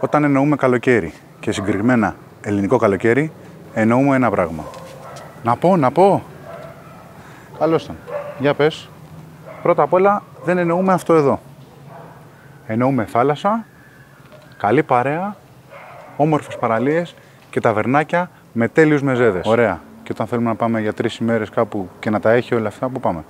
Όταν εννοούμε καλοκαίρι και συγκεκριμένα ελληνικό καλοκαίρι, εννοούμε ένα πράγμα. Να πω, να πω. Καλώς ήταν. Για πες. Πρώτα απ' όλα δεν εννοούμε αυτό εδώ. Εννοούμε θάλασσα, καλή παρέα, όμορφες παραλίες και ταβερνάκια με τέλειους μεζέδες. Ωραία. Και όταν θέλουμε να πάμε για τρεις ημέρες κάπου και να τα έχει όλα αυτά, πού πάμε;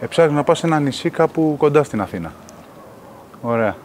Εψάχνεις να πας σε ένα νησί κάπου κοντά στην Αθήνα. Ωραία.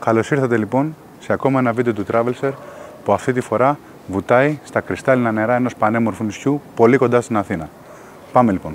Καλώς ήρθατε λοιπόν σε ακόμα ένα βίντεο του Travelser που αυτή τη φορά βουτάει στα κρυστάλλινα νερά ενός πανέμορφου νησιού πολύ κοντά στην Αθήνα. Πάμε λοιπόν.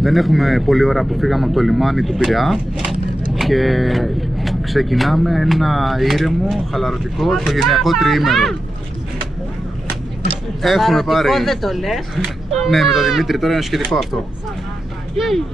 Δεν έχουμε πολλή ώρα που φύγαμε από το λιμάνι του Πειραιά και ξεκινάμε ένα ήρεμο, χαλαρωτικό, οικογενειακό τριήμερο. Έχουμε πάρει... δεν το λες. Ναι, με τον Δημήτρη τώρα είναι σχετικό αυτό.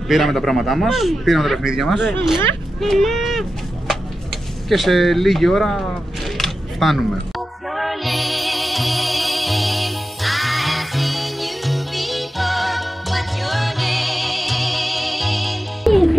Πήραμε τα πράγματά μας, πήραμε τα παιχνίδια μας και σε λίγη ώρα φτάνουμε.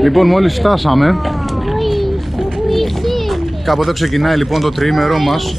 Λοιπόν, μόλις φτάσαμε, κάπου εδώ ξεκινάει λοιπόν το τριήμερό μας,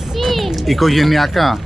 οικογενειακά.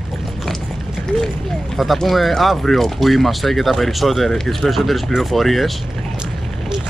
Θα τα πούμε αύριο που είμαστε και, τα περισσότερες, και τις περισσότερες πληροφορίες.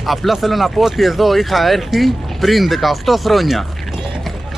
Απλά θέλω να πω ότι εδώ είχα έρθει πριν 18 χρόνια.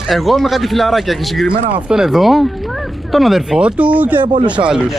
Εγώ με κάτι φιλαράκια και συγκεκριμένα με αυτόν εδώ, τον αδερφό του και πολλούς άλλους.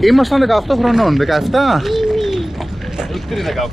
Ήμασταν 18 χρονών, 17.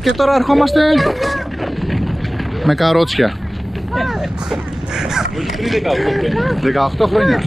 Και τώρα ερχόμαστε με καρότσια. 18 χρόνια.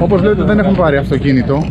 Όπως λέτε δεν έχουμε πάρει αυτοκίνητο.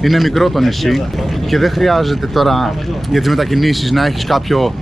Είναι μικρό το νησί και δεν χρειάζεται τώρα για τις μετακινήσεις να έχεις κάποιο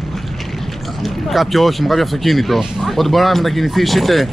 κάποιο όχημα, κάποιο αυτοκίνητο. Ότι μπορεί να μετακινηθείς είτε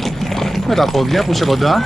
με τα πόδια που είσαι κοντά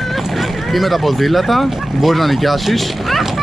ή με τα ποδήλατα που μπορείς να νοικιάσεις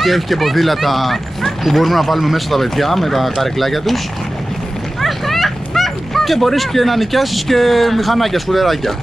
και έχει και ποδήλατα που μπορούμε να βάλουμε μέσα τα παιδιά με τα καρεκλάκια τους και μπορείς και να νοικιάσεις και μηχανάκια, σκουδεράκια.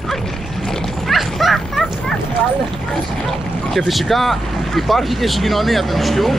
Και φυσικά υπάρχει και συγκοινωνία τους νησιού.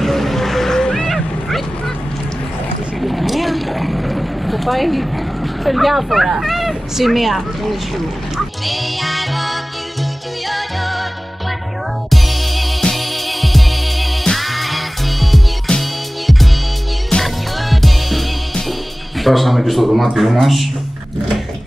Πάει σε διάφορα σημεία του νησιού. Φτάσαμε και στο δωμάτιό μας.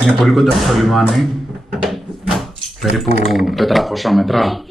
Είναι πολύ κοντά στο λιμάνι. Περίπου 400 μέτρα.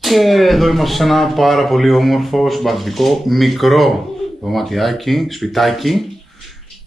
Και εδώ είμαστε σε ένα πάρα πολύ όμορφο, συμπαθητικό, μικρό δωματιάκι, σπιτάκι,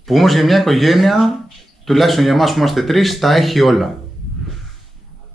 που όμως για μια οικογένεια, τουλάχιστον για εμάς που είμαστε τρεις, τα έχει όλα.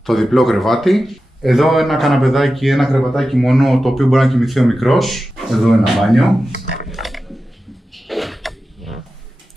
Το διπλό κρεβάτι, εδώ ένα καναπεδάκι, ένα κρεβατάκι μόνο, το οποίο μπορεί να κοιμηθεί ο μικρός. Εδώ ένα μπάνιο.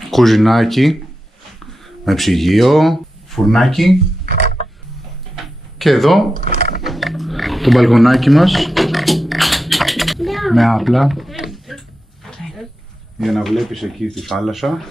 Κουζινάκι, με ψυγείο, φουρνάκι. Και εδώ το μπαλκονάκι μας με άπλα για να βλέπεις εκεί τη θάλασσα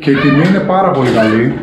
και η τιμή είναι πάρα πολύ καλή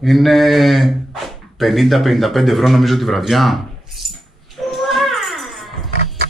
είναι 50-55 ευρώ νομίζω τη βραδιά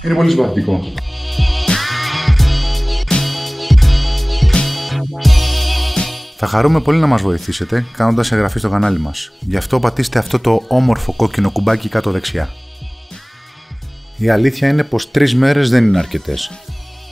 είναι πολύ συμπαθητικό Θα χαρούμε πολύ να μας βοηθήσετε κάνοντας εγγραφή στο κανάλι μας. Γι' αυτό πατήστε αυτό το όμορφο κόκκινο κουμπάκι κάτω δεξιά. Η αλήθεια είναι πως τρεις μέρες δεν είναι αρκετές.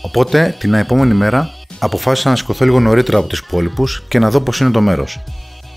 Οπότε την επόμενη μέρα αποφάσισα να σηκωθώ λίγο νωρίτερα από τους υπόλοιπους και να δω πως είναι το μέρος.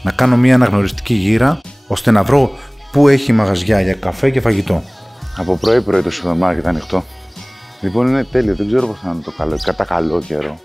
Να κάνω μια αναγνωριστική γύρα ώστε να βρω πού έχει μαγαζιά για καφέ και φαγητό. Από πρωί πρωί το σούπερ μάρκετ ανοιχτό. Λοιπόν είναι τέλειο, δεν ξέρω πώς θα είναι το καλό, κατά καλό καιρό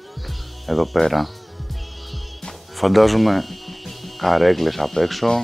εδώ πέρα. Φαντάζομαι καρέκλες απ' έξω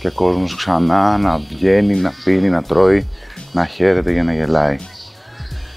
και κόσμος ξανά να βγαίνει, να πίνει, να τρώει, να χαίρεται για να γελάει.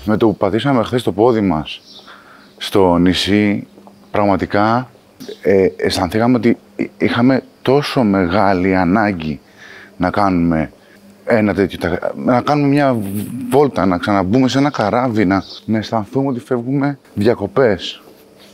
Με το που πατήσαμε χθες το πόδι μας στο νησί, πραγματικά ε, αισθανθήκαμε ότι είχαμε τόσο μεγάλη ανάγκη να κάνουμε ένα τέτοιο, να κάνουμε μια βόλτα, να ξαναμπούμε σε ένα καράβι, να, να αισθανθούμε ότι φεύγουμε διακοπές.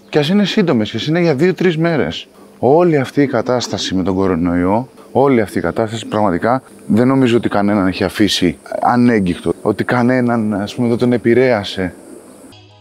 Και ας είναι σύντομες, και ας είναι για δύο-τρεις μέρες. Όλη αυτή η κατάσταση με τον κορονοϊό, όλη αυτή η κατάσταση πραγματικά δεν νομίζω ότι κανέναν έχει αφήσει ανέγκυχτο. Ότι κανέναν, ας πούμε, δεν τον επηρέασε.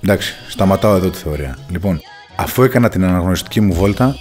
Εντάξει, σταματάω εδώ τη θεωρία. Λοιπόν, αφού έκανα την αναγνωριστική μου βόλτα,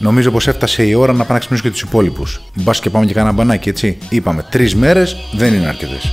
Νομίζω πως έφτασε η ώρα να πάω να ξυπνήσω και τους υπόλοιπους. Μπας και πάμε και κάνα μπανάκι, έτσι. Είπαμε, τρεις μέρες δεν είναι αρκετές.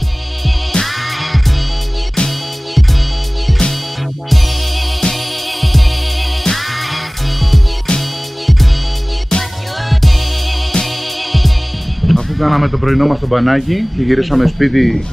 Αφού κάναμε το πρωινό μας το μπανάκι και γυρίσαμε σπίτι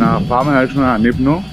να πάμε να ρίξουμε έναν ύπνο.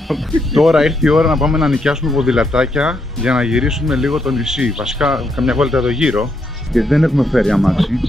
Τώρα ήρθε η ώρα να πάμε να νοικιάσουμε ποδηλατάκια για να γυρίσουμε λίγο το νησί. Βασικά καμιά βόλτα εδώ γύρω, γιατί δεν έχουμε φέρει αμάξι.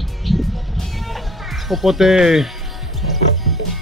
Οπότε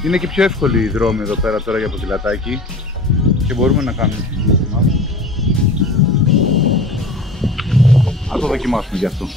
είναι και πιο εύκολη η δρόμη εδώ πέρα τώρα για ποδηλατάκι και μπορούμε να κάνουμε τη δουλειά μας. Ας το δοκιμάσουμε γι' αυτό.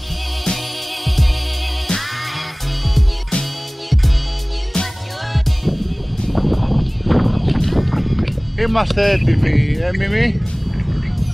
Είμαστε έτοιμοι, ε Μιμή.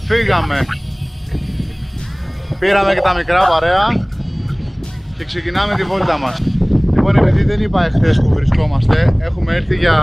Φύγαμε. Πήραμε και τα μικρά παρέα και ξεκινάμε τη βόλτα μας. Λοιπόν, επειδή δεν είπα εχθές που βρισκόμαστε, έχουμε έρθει για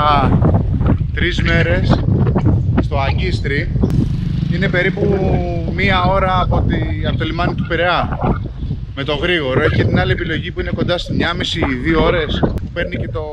τρεις μέρες στο Αγκίστρι. Είναι περίπου μία ώρα από, τη, από το λιμάνι του Πειραιά με το γρήγορο. Έχει και την άλλη επιλογή που είναι κοντά στη 1,5-2 ώρες που παίρνει και το,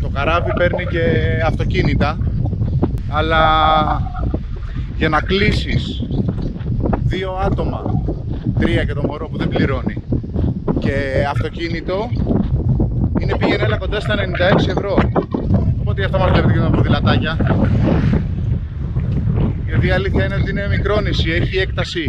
το καράβι, παίρνει και αυτοκίνητα αλλά για να κλείσεις δύο άτομα, τρία και το μωρό που δεν πληρώνει και αυτοκίνητο είναι πήγαινε έλα κοντά στα 96 ευρώ. Οπότε γι' αυτό μας βλέπετε και τα ποδηλατάκια. Γιατί η αλήθεια είναι ότι είναι μικρό νησί, έχει έκταση.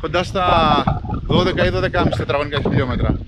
Κοντά στα 12 ή 12,5 τετραγωνικά χιλιόμετρα.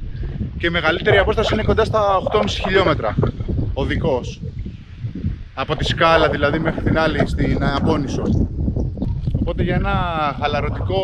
Και η μεγαλύτερη απόσταση είναι κοντά στα 8,5 χιλιόμετρα οδικός από τη σκάλα δηλαδή μέχρι την άλλη στην Απόνισο. Οπότε για ένα χαλαρωτικό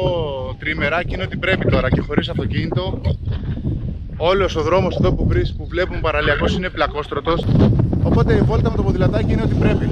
τριμεράκι είναι ότι πρέπει τώρα και χωρίς αυτοκίνητο όλος ο δρόμος εδώ που, βρεις, που βλέπουμε παραλιακός είναι πλακόστρωτος οπότε η βόλτα με το ποδηλατάκι είναι ότι πρέπει.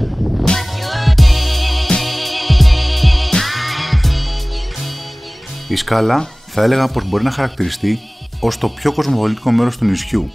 Η σκάλα θα έλεγα πως μπορεί να χαρακτηριστεί ως το πιο κοσμοπολιτικό μέρος του νησιού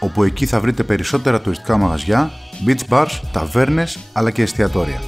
όπου εκεί θα βρείτε περισσότερα τουριστικά μαγαζιά, beach bars, ταβέρνες αλλά και εστιατόρια.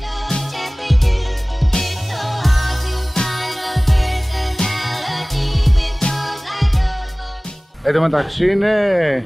Εν τω μεταξύ είναι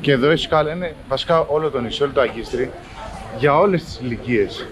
και εδώ η σκάλα είναι βασικά όλο το νησί, όλο το Αγκίστρι για όλες τις ηλικίες.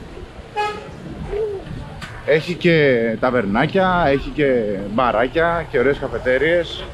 Έχει και ταβερνάκια, έχει και μπαράκια και ωραίες καφετέριες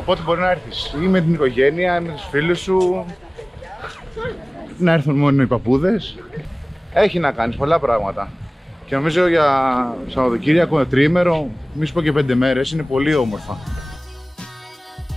Οπότε μπορεί να έρθεις ή με την οικογένεια, ή με τους φίλους σου, να έρθουν μόνο οι παππούδες. Έχει να κάνεις πολλά πράγματα. Και νομίζω για Σαββατοκύριακο, τρίμερο, μη σου πω και πέντε μέρες, είναι πολύ όμορφα.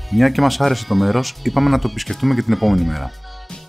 Μια και μας άρεσε το μέρος, είπαμε να το επισκεφτούμε και την επόμενη μέρα.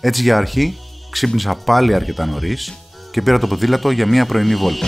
Έτσι για αρχή, ξύπνησα πάλι αρκετά νωρίς και πήρα το ποδήλατο για μια πρωινή βόλτα.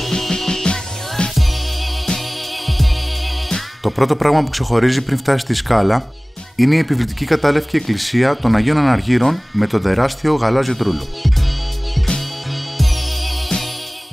Το πρώτο πράγμα που ξεχωρίζει πριν φτάσει στη σκάλα είναι η επιβλητική κατάλευκη εκκλησία των Αγίων Αναργύρων με τον τεράστιο γαλάζιο τρούλο.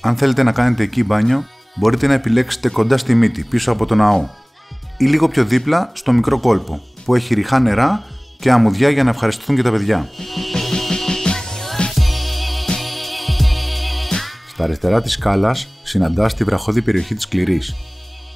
Αν θέλετε να κάνετε εκεί μπάνιο, μπορείτε να επιλέξετε κοντά στη μύτη, πίσω από τον ναό, ή λίγο πιο δίπλα στο μικρό κόλπο, που έχει ριχά νερά και αμμουδιά για να ευχαριστηθούν και τα παιδιά. Στα αριστερά της σκάλας συναντάς τη βραχώδη περιοχή της Κληρής,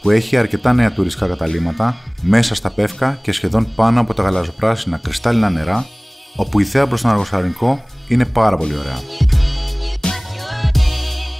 που έχει αρκετά νέα τουριστικά καταλήμματα μέσα στα πεύκα και σχεδόν πάνω από τα γαλαζοπράσινα κρυστάλλινα νερά, όπου η θέα προς τον αργοσαρνικό είναι πάρα πολύ ωραία.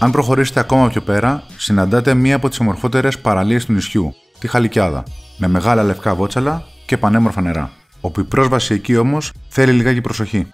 Αν προχωρήσετε ακόμα πιο πέρα, συναντάτε μία από τις ομορφότερες παραλίες του νησιού, τη Χαλικιάδα, με μεγάλα λευκά βότσαλα και πανέμορφα νερά, όπου η πρόσβαση εκεί όμως θέλει λιγάκι προσοχή.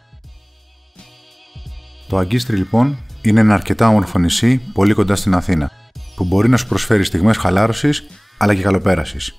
Το Αγκίστρι λοιπόν είναι ένα αρκετά όμορφο νησί πολύ κοντά στην Αθήνα που μπορεί να σου προσφέρει στιγμές χαλάρωσης αλλά και καλοπέρασης.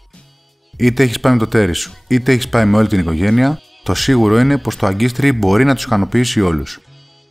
Είτε έχεις πάει με το τέρι σου, είτε έχεις πάει με όλη την οικογένεια, το σίγουρο είναι πως το Αγκίστρι μπορεί να τους ικανοποιήσει όλους.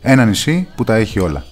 Ένα νησί που τα έχει όλα.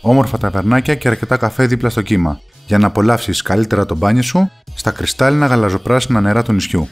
Όμορφα ταβερνάκια και αρκετά καφέ δίπλα στο κύμα, για να απολαύσεις καλύτερα το μπάνι σου στα κρυστάλλινα γαλαζοπράσινα νερά του νησιού.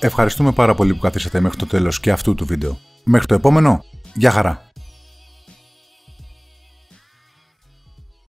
Ευχαριστούμε πάρα πολύ που καθίσατε μέχρι το τέλος και αυτού του βίντεο. Μέχρι το επόμενο, γεια χαρά!